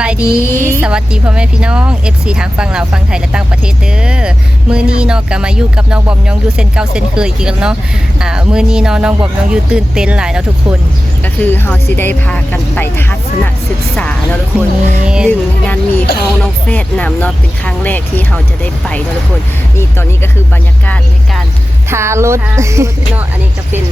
บายดี สวัสดีพ่อแม่พี่น้อง FC ทางฝั่งลาวฝั่งไทยและต่างประเทศเด้อมื้อนี้เนาะก็มาอยู่กับน้องบอมน้องอยู่เส้นเก่าเส้นเคยอีกแล้วเนาะอ่ามื้อนี้เนาะน้องบอมน้องอยู่ตื่นเต้นหลายเนาะทุกคน ก็คือเฮาสิได้พากันไปทัศนศึกษาเนาะทุกคนนี่หนึ่งในนั้นมีห้องน้องเฟสนำเนาะเป็นครั้งแรกที่เฮาจะได้ไปเนาะทุกคนนี่ตอนนี้ก็คือบรรยากาศในการทารถทางรถเนาะอันนี้ก็เป็น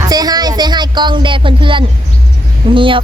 อะเซฮายเซฮายกล้องแดดเพื่อนๆ เงียบ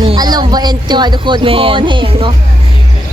นี่ อารมณ์บ่เอนจอยทุกคนแม่ โคนนเฮงเนาะ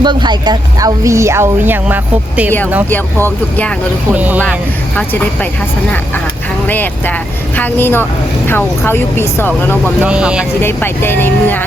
เบิ่งไผก็เอาวีเอาอย่างมาครบเต็มเตรียมเนาะ เตรียมพร้อมทุกอย่างเนาะทุกคนแม่น เพราะว่าเฮาจะได้ไปทัศนะอ่าครั้งแรกแต่ครั้งนี้เนาะเฮาเข้าอยู่ปีสองแล้วเนาะบอมเนาะแม่นเฮาก็สิได้ไปแต่ในเมือง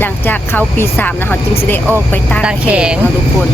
หลังจากเข้าปีสามนะเฮาจึงสิได้ออกไปตั้งตั้งแขง เนาะทุกคน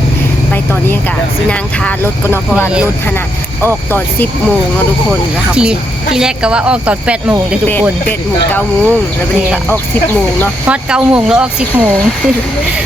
ไปตอนนี้ก็สินางทารถก็เนาะเพราะว่าแม่นรถขนาดออกตอน10โมงเนาะทุกคนนะครับทีทีแรกก็ว่าออกตอน8โมงเด้อทุกคนเป็ดหมูเก้าโมงแล้ววันนี้ก็ออก 10โมงเนาะฮอด9โมงแล้วออก10โมง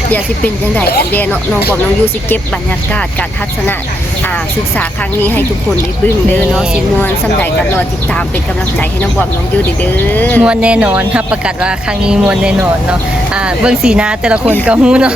เดี๋ยวสิเป็นจังไดกันแดเนาะน้องบอมน้องยูสิเก็บบรรยากาศการทัศนะอ่าศึกษาครั้งนี้ให้ทุกคนได้เบึ้งเด้อเนาะสิมวนสำใดกันรอติดตามเป็นกำลังใจให้น้องบอมน้องยูเด้อเด้อมวนแน่นอนครับประกาศว่าครั้งนี้มวนแน่นอนเนาะอ่าเบิ่งสีหน้าแต่ละคนก็ฮู้เนาะ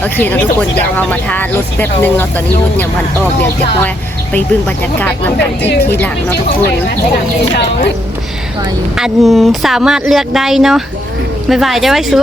โอเคเนาะทุกคนเดี๋ยวเรามาทานรถแป๊บหนึงเนาะตอนนี้รถยังพันออกเดี๋ยวเก็บน้อยไปเบึ้งบรรยากาศนำกันอีกทีหลังเนาะทุกคน อันสามารถเลือกได้เนาะบ๊ายบายจะไว้ซู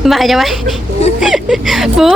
บ๊ายบายจะไว้ฟู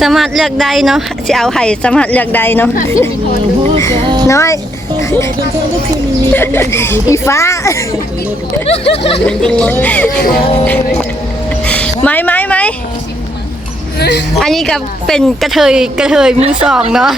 สามารถเลือกได้เนาะสิเอาไห้สามารถเลือกได้เนาะน้อยอีฟ้าไม่ไม่ไม่ อันนี้กับเป็นกระเทยกระเทยมือสองเนาะ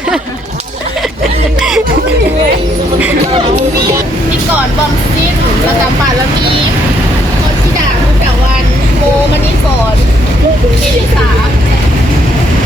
มีก่อนบอมซินประจำป่าแล้วมีคนที่ด่าคุณแต่วันโมมณีฝนมีที่สาม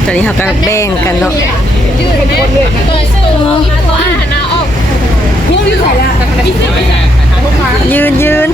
ตอนนี้เราก็แบ่งกันเนาะยืดคนเลยตัวชื่อมีตัวอาหารออก ยืดใส่ละยืนยืน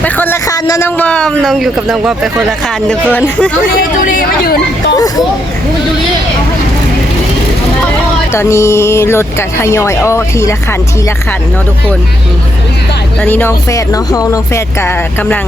ไปคนละคันเนาะน้องบอมน้องอยู่กับน้องบอมไปคนละคันทุกคนจูดีจูดีมายืนตองกุ้งมันจูดีตอนนี้รถกะทยอยออกทีละคันทีละคันเนาะทุกคนนี่ตอนนี้น้องแฟดเนาะห้องน้องแฟดกะกำลัง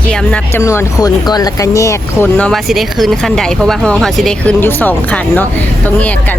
เกียมนับจำนวนคนก่อนแล้วก็แยกคนเนาะว่าสิได้ขึ้นคันใดเพราะว่าห้องเขาสิได้ขึ้นอยู่สองคันเนาะต้องแยกกัน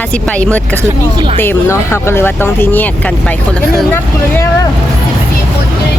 ถ้าสิไปเมิดก็คือเต็มเนาะเขาก็เลยว่าต้องที่แยกกันไปคนละครึ่งสี่คนยืน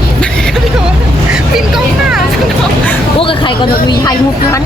ปิดกล้องหน้าพวกกับใครก็มีไทยมุกมัน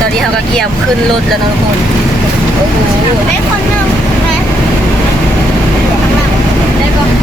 ตอนนี้เขาก็เกียมขึ้นรถแล้วเนาะทุกคนได้คนหนึ่งนะ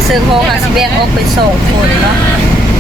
ซึ่งห้องเขาสิแบ่งออกเป็นสองคนเนาะ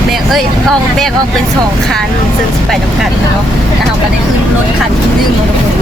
แบ่งเอ้ยออกแบ่งออกเป็นสองคันซึ่งสิไปนํกันเนาะแล้วเราก็ได้ขึ้นรถคันที่หนึ่งเนาะทุกคน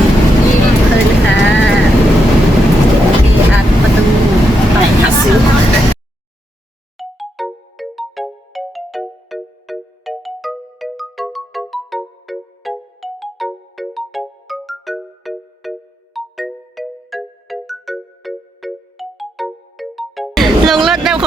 ขึ้นค่ะปีอัดประตูไปหาซื้อ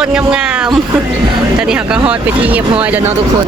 คนงามๆ ตอนนี้เขาก็ฮอดไปที่เงียบห้อยแล้วเนาะทุกคน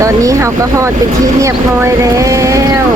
ตอนนี้เขาก็ฮอดเป็นที่เงียบห้อยแล้ว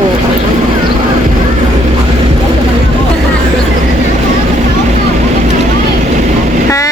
ฮะ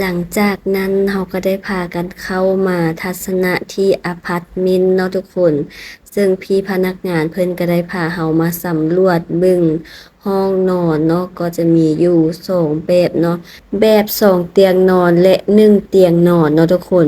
หลังจากนั้นเราก็ได้พากันเข้ามาทัศนะที่อพาร์ตเมนต์เนาะทุกคน ซึ่งพี่พนักงานเพิ่นก็ได้พาเฮามาสำรวจเบึงห้องนอนเนาะก็จะมีอยู่สองแบบเนาะแบบสองเตียงนอนและหนึ่งเตียงนอนเนาะทุกคน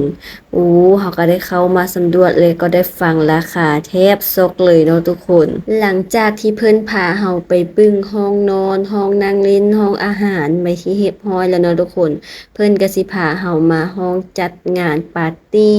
อู้เฮาก็ได้เข้ามาสำรวจเลยก็ได้ฟังราคาแทบซกเลยเนาะทุกคน หลังจากที่เพิ่อนพาเฮาไปปึ้งห้องนอน ห้องนั่งเล่นห้องอาหารไปที่เรียบร้อยแล้วเนาะทุกคน เพิ่อนก็สิพาเฮามาห้องจัดงานปาร์ตี้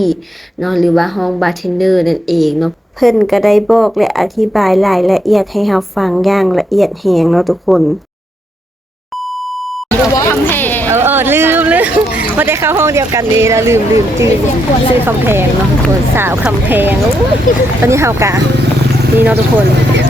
เนาะหรือว่าห้องบาร์เทนเดอร์นั่นเองเนาะ พิ่นก็ได้บอกและอธิบายรายละเอียดให้เฮาฟังอย่างละเอียดแฮงเนาะทุกคนคำแพงเออเออลืมลืมว่ได้เข้าห้องเดียวกันดีแล้วลืมลืมจื่อชื่อคำแพงเนาะคนสาวคำแพงตอนนี้เฮากะ นี่เนาะทุกคน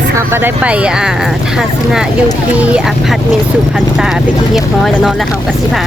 เฮาก็ได้ไปอ่าทัศนะอยู่ที่อพาร์ตเมนต์สุพรรณตาไปนที่เรียบร้อยแล้วเนาะแล้วเฮาก็สิพา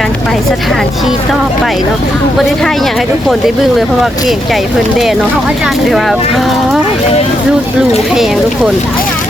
การไปสถานที่ต่อไปเนาะบ่ได้ถ่ายอย่างให้ทุกคนได้เบิ่งเลยเพราะว่าเกรงใจเพิ่นแด่เนาะเดี๋ยวว่าพอรูดหรูแพงทุกคน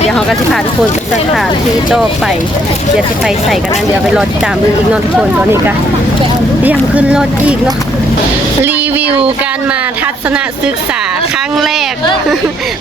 เดี๋ยวเราก็สิพาทุกคนไปสถานที่ต่อไป เดี๋ยวสิไปใส่กันนะเดี๋ยวไปรอตามเบิ่งอีกเนอนทุกคนตอนนี้ก็เตรียมขึ้นรถอีกเนาะ รีวิวการมาทัศนศึกษาครั้งแรก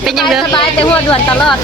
เป็นยังเด้อสบายแต่หัวด่วนตลอด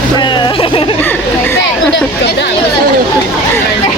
แม่เดิมก็ได้เลย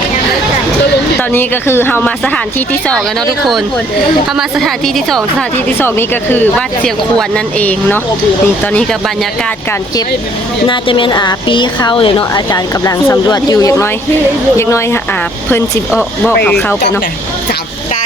ตอนนี้ก็คือเฮามาสถานที่ที่สองแล้วเนาะทุกคนเฮามาสถานที่ที่สองสถานที่ที่สองนี่ก็คือวัดเสียงควรนั่นเองเนาะนี่ตอนนี้ก็บรรยากาศการเก็บน่าจะเป็นอาปีเข้าเลยเนาะอาจารย์กำลังสำรวจอยู่อย่างน้อยอย่างน้อยอาเพิ่นสิบอกบอกเขาเข้าไปเนาะจับได้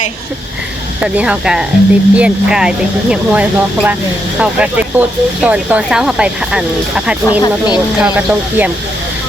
ตอนนี้เขาก็ได้เปลี่ยนกายไปเหียบห้วยเนาะเพราะว่าเขาก็ได้พูดตอนตอนเช้าเขาไปผ่านอพาร์ตเมนต์เนาะทุกคนเขาก็ต้องเตรียม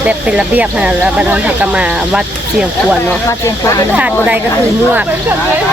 แบบเป็นระเบียบนะแล้วบัดนั้นเขาก็มาวัดเสียงควรเนาะวัดเสียงควรขาดบ่ได้ก็คือหมวก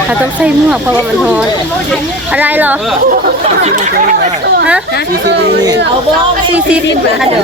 เขาต้องใส่หมวกเพราะว่ามันร้อนอะไรเหรอฮะสี่สิบอะเดี๋ยว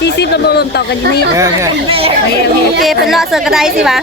สี่สิบเรารวมต่อกันอยู่นี่โอเคเป็นรอดเสือกระไดสิวะ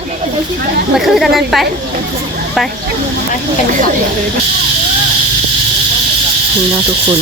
มันคือตอนนั้นไป ไปนี่เนาะทุกคน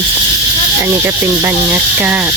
อันนี้ก็เป็นบรรยากาศ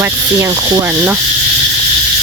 วัดเสียงควรเนาะ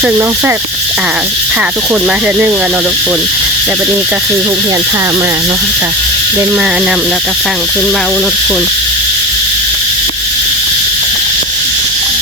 ซึ่งน้องแซดอ่าพาทุกคนมาเทื่อนึงแล้วเนาะทุกคนแต่บัดนี้ก็คือหุบเฮียนพามาเนาะก็ได้มานำแล้วก็ฟังพื้นเบาเนาะทุกคน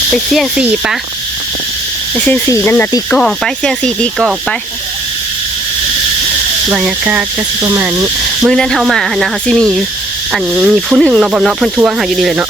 ไปเสี่ยงสี่ปะไปเสี่ยงสี่นั่นนะตีกลองไปเสี่ยงสี่ตีกลองไป บรรยากาศก็สิประมาณนี้มื้อนั้นเฮามาหั่นนะเฮาสิมี อันมีผู้หนึ่งเนาะบ่เนาะเพิ่นทวงเฮาอยู่ดีเลยเนาะ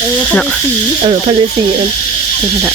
เออพระฤาษีเออพระฤาษีเออเพิ่นน่ะ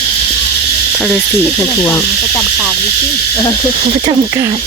พระฤาษีเพิ่นทวงประจำการดิสิเออประจำการ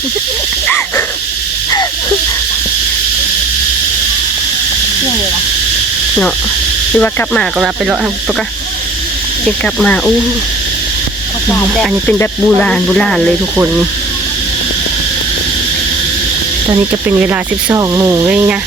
เนาะหรือว่ากลับมาก็รับไปรอทางปกะจึงกลับมาอู้อันนี้เป็นแบบโบราณโบราณเลยทุกคนนี่ ตอนนี้ก็เป็นเวลา12โมงเลยนะ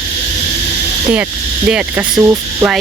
แดดแดดกระซูฟไว้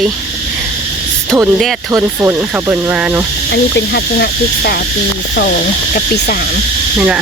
ทนแดดทนฝนเขาเบิ่นว่าเนาะอันนี้เป็นทัศนศึกษาปีสองกับปีสามนี่นล่ะ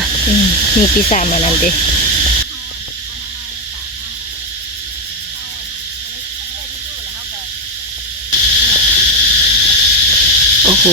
มีปีสามมานั้นเด้โอ้โห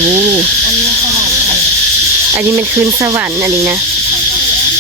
อันนี้มันคืนสวรรค์อันนี้นะ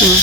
อืม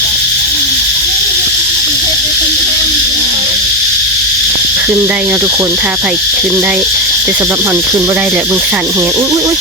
ขึ้นได้เนาะทุกคนถ้าใครขึ้นได้ แต่สำหรับเรานี่ขึ้นบ่ได้แหละเบึงสั่นแหงอุ้ยอุ้ยอุ้ย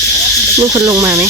มึงคนลงมาไหม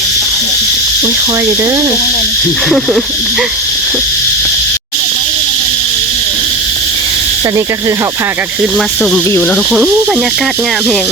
อุ้ยคอยเด้อตอนนี้ก็คือเขาพากันขึ้นมาชมวิวเนาะทุกคนอู้บรรยากาศงามแห่ง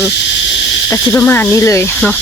กระสิประมาณนี้เลยเนาะ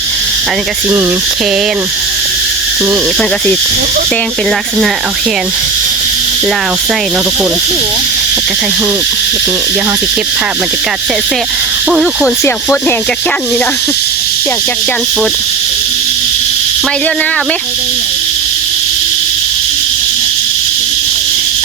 อันนี้ก็สิมีแคนนี่เพิ่นก็สิแต่งเป็นลักษณะเอาแคนลาวใส่เนาะทุกคน แล้วก็ใส่หูปแบบนี้เดี๋ยวเราสิเก็บภาพบรรยากาศแซ่ๆโอ้ยทุกคนเสียงฝนแหงจักจันนี่นะเสียงจักจันฝนไม่เลี้ยวหน้าเอาไหม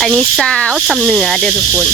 อันนี้สาวสำเหนือเด้อทุกคน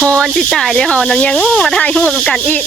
ฮอนที่ตายเลยฮอนนังยังมาถ่ายรูปกันอีก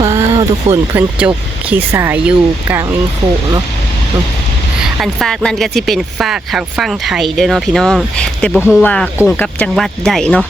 ว้าว ทุกคนเพิ่นจก ขี่สายอยู่กลางริมโขเนาะ อืมอันฝากนั่นก็สิเป็นฝากทางฝั่งไทยเด้อเนาะพี่น้อง แต่บ่ฮู้ว่ากงกับจังหวัดใหญ่เนาะ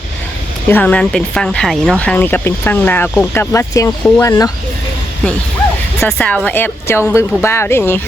อยู่ทางนั้นเป็นฝั่งไทยเนาะทางนี้ก็เป็นฝั่งลาวกงกับวัดเชียงควรเนาะนี่สาวๆมาแอบจองเบิ่งผู้บ่าวเด้นี่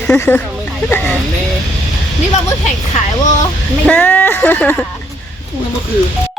นี่มาเมื่อแข่งขายเวอร์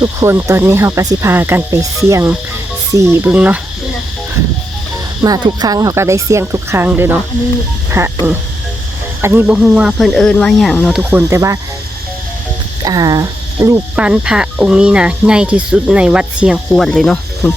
ทุกคนตอนนี้เขาก็สิพากันไปเสี่ยงสี่บึงเนาะมาทุกครั้งเขาก็ได้เสี่ยงทุกครั้งเลยเนาะพระนี่อันนี้บ่ฮู้ว่าเพิ่นเอิ้นว่าหยังเนาะทุกคนแต่ว่า อ่ารูปปั้นพระองค์นี้นะใหญ่ที่สุดในวัดเชียงควรเลยเนาะอืม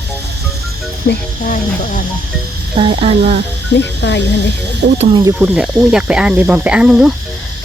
นี่ป้ายมันก็อ่านนะป้ายอ่านว่านี่ป้ายอยู่นั่นดิอู้ตรงนี้อยู่พุ่นแหละอู้อยากไปอ่านเดี๋ยวบอมไปอ่านมึงดู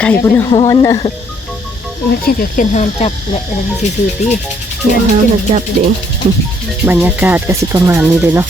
ไก่บนฮ้อนนะ มันคิดจะเขียนห้ามจับและอะไรซื่อตีเขียนห้ามาจับเด้บรรยากาศก็สิประมาณนี้เลยเนาะ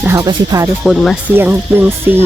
แล้วเขาก็สิพาทุกคนมาเสียงบึงสี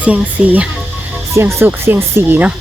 เสียงสีเสียงสุกเสียงสีเนาะ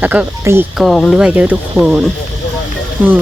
แล้วก็ตีกองด้วยเด้อทุกคนนี่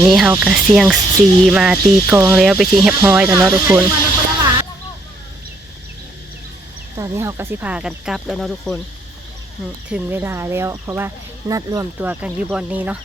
อนนี้เฮากะเสียงสีมาตีกองแล้วไปทิ้งเห็บห้อยแล้วเนาะทุกคน ตอนนี้เฮากะสิพากันกลับแล้วเนาะทุกคน ถึงเวลาแล้ว เพราะว่านัดรวมตัวกันอยู่บอนนี้เนาะ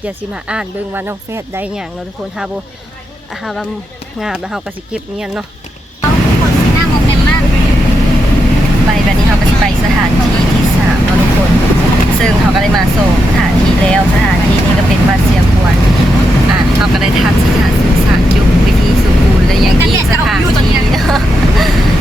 เดี๋ยวสิมาอ่านเบิ่งว่าน้องแฟดได้หยังเนาะทุกคนฮาโบฮาว่างามแล้วเฮากะสิเก็บเงียนเนาะไปแบบนี้เฮาก็สิไปสถานที่ที่สามเนาะทุกคน ซึ่งเขาก็ได้มาส่งสถานที่แล้วสถานที่นี้ก็เป็นวัดเสียควร เขาก็ได้ทัศนสถานศึกษายุควิธีสมบูรณ์และยังอีกสถานที่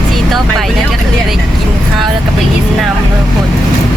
ที่ต่อไปนั่นก็คือไปกินข้าวแล้วก็ไปกินน้ำเลยคน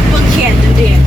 เบิ่งแขนเด็ก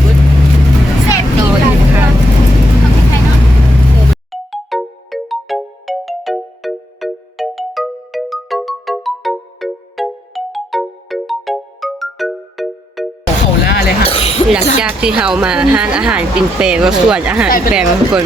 หลังจากที่เรามาห้านอาหารเป็นแปลงแล้วส่วนอาหารแปลงทุกคน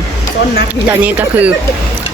ตอนนี้ก็คือ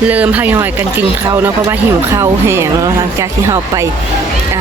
เริ่มพยอยกันกินข้าวเนาะเพราะว่าหิวข้าวแห้งแล้วหลังจากที่เราไป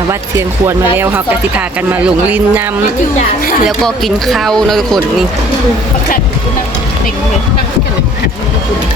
วัดเทียนควรมาแล้วเราก็สิพากันมาหลงลินน้ำแล้วก็กินข้าวเนาะทุกคนนี่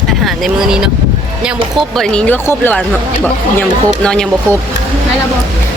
อาหารในมือนี้เนาะยังบ่ครบบ่นี้ว่าครบแล้วว่านะบ่ยังบ่ครบเนาะยังบ่ครบ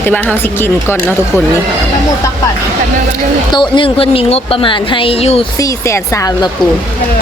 แต่ว่าเฮาสิกินก่อนเนาะทุกคนนี่แม่หมูตักปั่นแต่เนื้อแบบนี้โต๊ะหนึงเพิ่นมีงบประมาณให้อยู่400,000ซาวมาปูไม่เล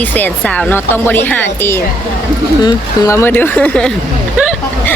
ย400,000ซาวเนาะต้องบริหารเองอืมมามาดู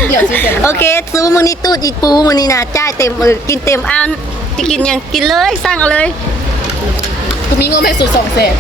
เดี๋ยวซื้อเสร็จโอเคซื้อมื้อนี้ตูดอีปูมื้อนี้นะจ่ายเต็มเออกินเต็มอ้านจะกินหยังกินเลยสั่งเอาเลยกูมีเงินให้สุดสองแสน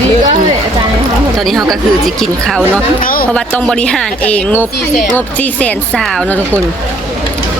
นี่ก็อาจารย์นะคะตอนนี้เราก็คือจะกินข้าวเนาะเพราะว่าต้องบริหารเองงบ400,000งบจีแสนสาวเนาะทุกคน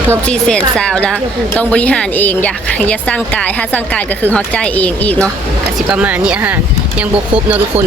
งบจีแสนสาวนะต้องบริหารเองอย่าอย่าสร้างกาย ถ้าสร้างกายก็คือเขาจ่ายเองอีกเนาะก็สิประมาณนี้อาหารยังบครบเนาะทุกคน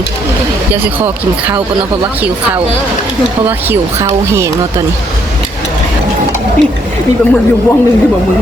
เดี๋ยวสิขอกินข้าวก่อนเนาะเพราะว่าคิวข้าวเพราะว่าคิวข้าวแห้งเนาะตอนนี้มีปลาหมึกอยู่วงหนึ่งที่บอกมึง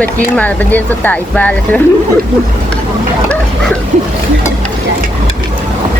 ไปจิ้มมาเป็นเย็นสไตล์อีกบ้านเลยใช่ไหม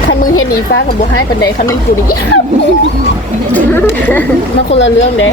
คันมึงเห็นอีฟ้ากับบัวให้เป็นไดคันมึงกูดิมันคนละเรื่องเด้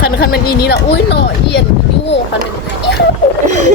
คันคันมันอีนี้ละอุ้ยหน่อเอียนยูคันมัน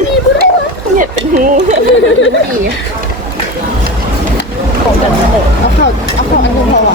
นี่บุได้เนี่ยเป็นหูของกันเอาข้าวเอาข้าวอันนึงพอวะ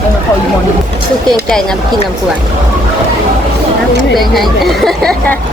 เออพออยู่มอนสุเกรงใจน้ำกินน้ำปวด แบ่งให้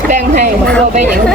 แบ่งให้เราแบ่งอย่างนี้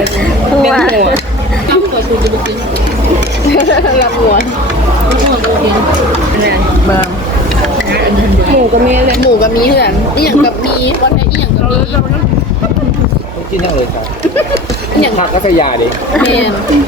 แบ่งหัวตั้งตัวชูจะไปกินรับหัวหัวโบกินเนี่ยเบิ่งหมูก็มีเลยหมูก็มีเพื่อนอีหยังกับมีวันนี้อีหยังกับมีกินได้เลยครับอีหยังผักก็จะยาดิแม่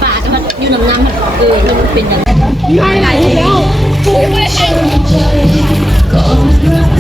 ป่าจะมันอยู่น้ำน้ำมันเออมันเป็นอย่างไรไหลแล้ว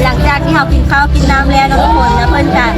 หลังจากที่เรากินข้าวกินน้ำแล้วเนาะทุกคนน พื่อนกัน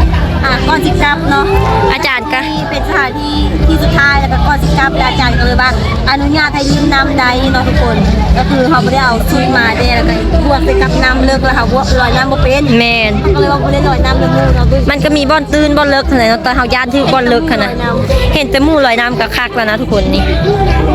อ่าก่อนสิกลับเนาะอาจารย์ก็เป็นสถานที่ที่สุดท้ายแล้วก็ก่อนสิกลับแล้วอาจารย์ก็เลยว่าอนุญาตให้ยืมน้ำใดเนาะทุกคน ก็คือเขาไม่ได้เอาซุยมาเด้แล้วก็บวกไปกับน้ำเลิกแล้วค่ะบวกลอยน้ำบ่เป็นแมน ก็เลยว่าไม่ได้ลอยน้ำเลิกเนาะมันก็มีบ่อนตื้นบ่อนเลิกขนาดตอนเฮาย่านที่บ่อนเลิกขนาดเห็นแต่หมู่ลอยน้ำกับคักแล้วนะทุกคนนี่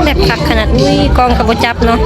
แบบคักขนาดอุ้ยกองกับบ่จับเนาะ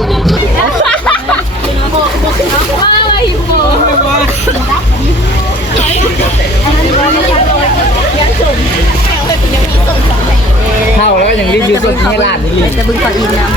แล้วก็ยังรีบยืดส่วนที่ร้านนี่เลยจะบึงขออินนะ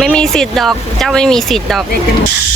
ไม่มีสิทธิ์ดอก เจ้าไม่มีสิทธิ์ดอก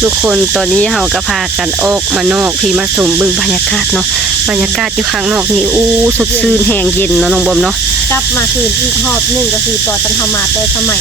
ทุกคนตอนนี้เฮาก็พากันออกมานอกพี่มาสมบึงบรรยากาศเนาะบรรยากาศอยู่ข้างนอกนี่อู้สดชื่นแห้งเย็นเนาะน้องบอมเนาะกลับมาคืนอีกรอบหนึ่งก็คือตอนตันทามาแต่สมัย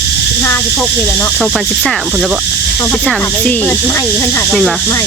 2015 16นี่แหละเนาะ2013พุ่นแล้วบ่13เปิด14ใหม่เพิ่นถ่ายแม่นบ่ใหม่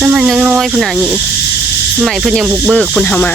สมัยน้อยๆพุ่นน่ะนี่สมัยเพิ่นยังบุกเบิกพุ่นเฮามา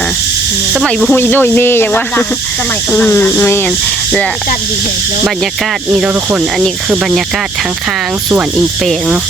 สมัยบ่ฮู้อีโนอีเน่ยังวะดังสมัยอืกำลังมดังแม่นและจัดดีเห็นแล้วบรรยากาศนี่เราะทุกคน อันนี้คือบรรยากาศทางค้างสวนอิงแปลงเนาะ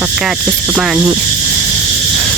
ประกาศก็สิประมาณนี้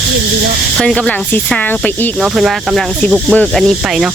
เย็นดีเนาะเพิ่นกำลังสิสร้างไปอีกเนาะเพิ่นว่ากำลังสิบุกเบิกอันนี้ไปเนาะ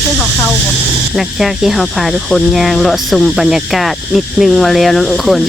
เพิ่งเขาเข้าบ่หลังจากที่เฮาพาทุกคนย่างเลาะซุมบรรยากาศนิดนึงมาแล้วเนาะทุกคน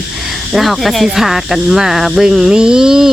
แล้วเฮาก็สิพากันมาเบิ่งนี่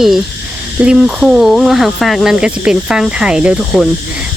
ริมโค้งเนาะทางฝั่งนั้นก็สิเป็นฝั่งไทยเด้อทุกคน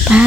ป้า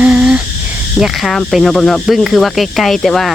อย่าข้ามไปเนาะบ่เนาะบึ้งคือว่าใกล้ๆแต่ว่า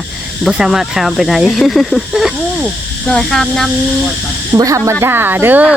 บ่สามารถข้ามไปได้โดยข้ามนำบ่ธรรมดาเด้อ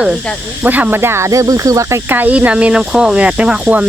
บ่ธรรมดาเด้อเบึงคือว่าไกลๆนะแม่น้ำคลองนี่แหละแต่ว่าความ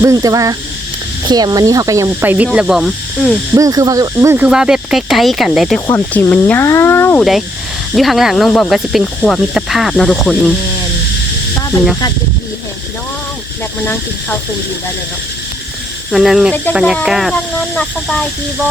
เบึงแต่ว่าแคมมันนี่เฮาก็ยังบ่ไปวิทย์ละบ่มอืมเบึงคือว่าเบึงคือว่าแบบไกลๆกันได้แต่ความจริงมันยาวได้อยู่ข้างหลังน้องบอมก็สิเป็นครัวมิตรภาพเนาะทุกคนนี่ป้าบรรยากาศดีแห่งพี่น้องแบบมานั่งกินข้าวตื่นอยู่ได้เลยเนาะ มันนั่นเนี่ยบรรยากาศทางนั้นนะสบายดีบ่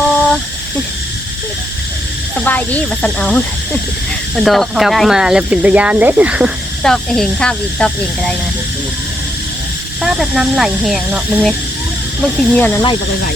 สบายดีว่าสันเอาตอบกลับมาแล้วเป็นตะยานเด้ตอบเองข้ามอีกตอบเองก็ได้นะป้าแบบน้ำไหลแห้งเนาะมึงไหมมึงทีเนี้ยนะไหลไปไหล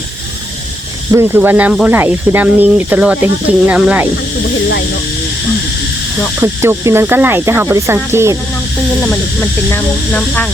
เบึงคือว่าน้ำบ่ไหลคือน้ำนิ่งอยู่ตลอดแต่ที่จริงน้ำไหลคือบ่เห็นไหลเนาะคนจกอยู่นั้นก็ไหลแต่เฮาบ่ได้สังเกตน้ำตื้นแล้วมันมันเป็นน้ำน้ำอ่าง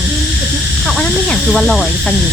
เขาอันนั้นไม่แห้งคือว่าลอยกันอยู่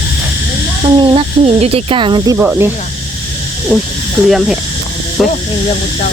มันมีมักหินอยู่ใจกลางกันที่บ่นี่อุ้ยเลื่อมแฮะโอ้ยเรื่องบุญเจ้า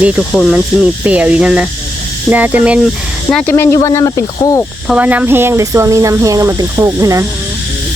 ดีทุกคนมันสิมีเปลวอยู่นั่นนะน่าจะแม่นน่าจะแม่นอยู่ว่านั้นมันเป็นโคก เพราะว่าน้ำแห้งในช่วงนี้น้ำแห้งแล้วมันเป็นโคกอยู่นั้น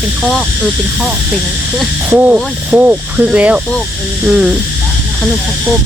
เป็นข้อเออเป็นข้อเป็นโคกโคกพึกแล้วโคกเอออืมขนมโคก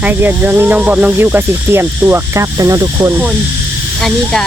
ไอเดียวตอนนี้น้องบอมน้องยิวก็สิเตรียมตัวกลับแต่เนาะทุกคนคน อันนี้ก็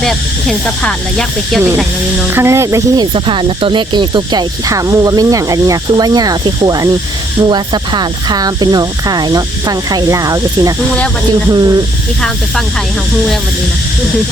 แบบเห็นสะพานแล้วอยากไปเที่ยวที่ไหนเนาะนี่น้องครั้งแรกได้ที่เห็นสะพานนะตอนแรกก็ยังตกใจถามหมูว่าเป็นหยังอันนี้นะคือว่าหญ้าที่ขัวอันนี้หมูว่าสะพานข้ามเป็นหนองขายเนาะฟังไทยลาวจังซี่นะฮู้แล้ววันจรินี้งนะคือที่ข้ามไปฟังไทยเฮาฮู้แล้ววันนี้นะ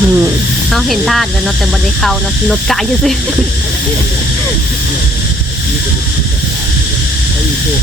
อืมเราเห็นท่านกันเนาะแต่บ่ได้เข้าเนาะรถไกลจังซี่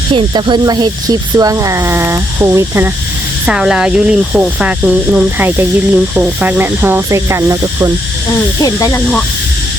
เห็นแต่เพิ่นมาเฮ็ดคลิปช่วงอ่าโควิดหั้นนะสาวลาวอยู่ริมโขงฟากนี้หนมไทยจะอยู่ริมโขงฟากนั้นห้องใส่กันเนาะทุกคนเออเห็นได้แล้วเนาะ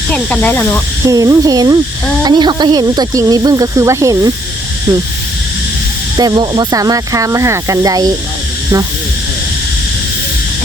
เห็นกันได้แล้วเนาะเห็นเห็นเอออัอันนี้เขาก็เห็นตัวจริงนี่เบึ้งก็คือว่าเห็นนี่แต่บ่บ่สามารถข้ามมาหากันได้เนาะ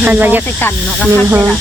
เห็อันนว่าอยากใส่กันเนาะก็นี่คักฮะเลยล่ะ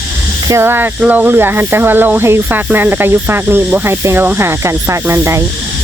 คือว่าลงเหลือหันแต่ว่าลงให้อยู่ฝากนั้นแล้วก็อยู่ฝากนี้บ่ให้ไปลองหากันฝากนั้นได้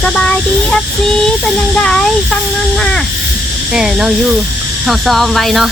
สบายดี FC เป็นยังไงฟังนั่นน่ะเออน้องอยู่ เขาซ้อมไว้เนาะ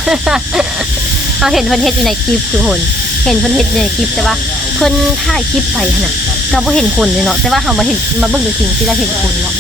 เขาเห็นเพิ่นเฮ็ดอยู่ในคลิปทุกคนเห็นเพิ่นเฮ็ดในคลิปแต่ว่าเพิ่นถ่ายคลิปไปน่ะก็บ่เห็นคนเลยเนาะแต่ว่าเฮามาเห็นมาเบิ่งจริงที่เราเห็นคนเนาะ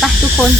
ไปทุกคน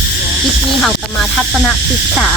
คลิปนี้เฮาก็มาทัศนศึกษา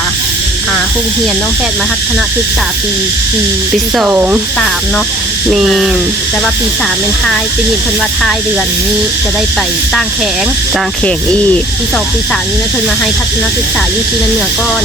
หาโรงเรียนน้องแพทย์มาทัศนศึกษาปีปีปีสอง ปีสามเนาะ แม่นแต่ว่าปีสามเป็นท้ายเป็นยินเพิ่นว่าท้ายเดือนนี้จะได้ไปตั้งแข็งจางแขกอีก ปีสองปีสามนี้นะเพิ่นมาให้ทัศนศึกษาอยู่ที่นั่นเหนือก้อน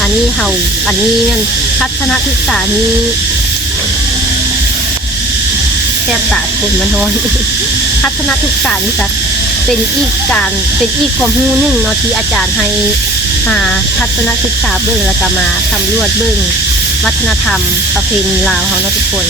อันนี้เฮาอันนี้นั่นทัศนศึกษานี้แทบตาคนมันน้อยทัศนศึกษานี่จะเป็นอีกการเป็นอีกความรู้หนึ่งเนาะที่อาจารย์ให้ มาทัศนศึกษาเบิ่งแล้วก็มาสำรวจเบิ่งวัฒนธรรมประเพณีลาวเฮาเนาะทุกคน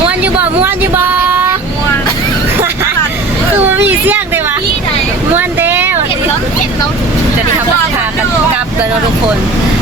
ม่วนอยู่บ่ม่วนอยู่บ่ม่วนคือบ่มีเสียงได้วะม่วนเด้อเห็นรถเห็นรถจะได้ทำราคากันกลับแล้วเนาะทุกคน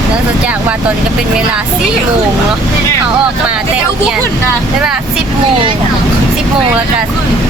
เนื่องจากว่าตอนนี้ก็เป็นเวลา10โมงเนาะเอาออกมาแต่เย็นเวลา10โมง 10โมงแล้วก็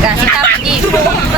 ก็สิกลับอีก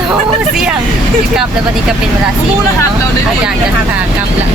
โอ้เสี่ยงสิกลับแล้ววันนี้ก็เป็นเวลา4โมงเนาะอาจารย์จะพากลับละ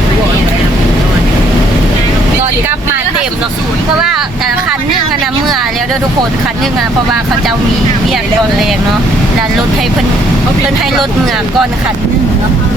ตอนกลับมาเต็มเนาะเพราะว่าแต่คันหนึงนะเมื่อแล้วเด้อทุกคนคันหนึงอะเพราะว่าเขาจะมีเบียดตอนแรงเนาะแล้วรถให้เพิ่นเพิ่นให้รถเมื่อก่อนคันหนึงเนาะ